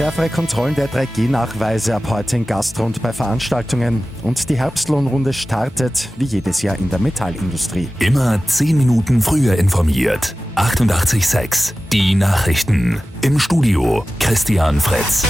Schärfere Kontrollen der 3G-Nachweise ab heute in Gastro und bei Veranstaltungen. Und die Herbstlohnrunde startet, wie jedes Jahr in der Metallindustrie. Immer 10 Minuten früher informiert. 88.6 Die Nachrichten. Im Studio Christian Fritz.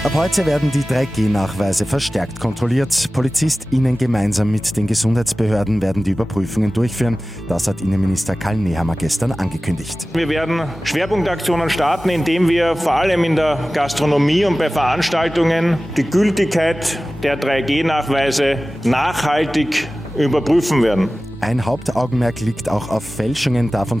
Ab heute werden die 3G-Nachweise verstärkt kontrolliert. PolizistInnen gemeinsam mit den Gesundheitsbehörden werden die Überprüfungen durchführen. Das hat Innenminister Karl Nehammer gestern angekündigt. Wir werden Schwerpunktaktionen starten, indem wir vor allem in der Gastronomie und bei Veranstaltungen die Gültigkeit der 3G-Nachweise nachhaltig überprüfen werden. Ein Hauptaugenmerk liegt auch auf Fälschungen. Davon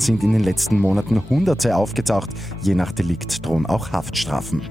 sind in den letzten Monaten Hunderte aufgetaucht. Je nach Delikt drohen auch Haftstrafen.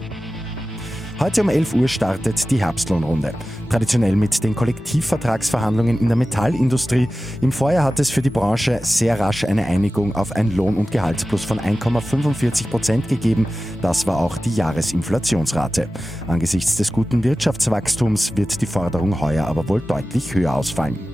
Heute um 11 Uhr startet die Herbstlohnrunde. Traditionell mit den Kollektivvertragsverhandlungen in der Metallindustrie. Im Vorjahr hat es für die Branche sehr rasch eine Einigung auf ein Lohn- und Gehaltsplus von 1,45 Prozent gegeben. Das war auch die Jahresinflationsrate. Angesichts des guten Wirtschaftswachstums wird die Forderung heuer aber wohl deutlich höher ausfallen.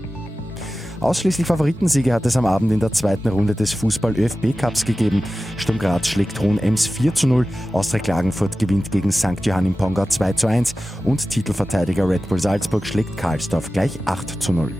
Ausschließlich Favoritensiege hat es am Abend in der zweiten Runde des Fußball-ÖFB-Cups gegeben. Sturm Graz schlägt Hohen Ems 4 zu 0, Austria Klagenfurt gewinnt gegen St. Johann im Pongau 2 zu 1 und Titelverteidiger Red Bull Salzburg schlägt Karlsdorf gleich 8 zu 0.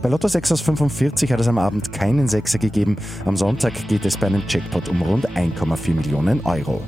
Bei Lotto 6 aus 45 hat es am Abend keinen Sechser gegeben. Am Sonntag geht es bei einem Jackpot um rund 1,4 Millionen Euro.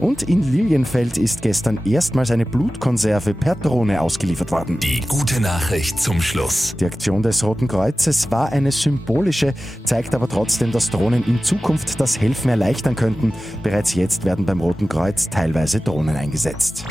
Und in Lilienfeld ist gestern erstmals eine Blutkonserve per Drohne ausgeliefert worden. Die gute Nachricht zum Schluss. Die Aktion des Roten Kreuzes war eine symbolische, zeigt aber trotzdem, dass Drohnen in Zukunft das Helfen erleichtern könnten. Bereits jetzt werden beim Roten Kreuz teilweise Drohnen eingesetzt.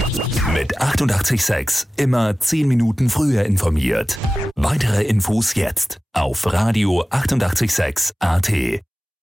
Mit 886 immer 10 Minuten früher informiert. Weitere Infos jetzt auf Radio 886 AT.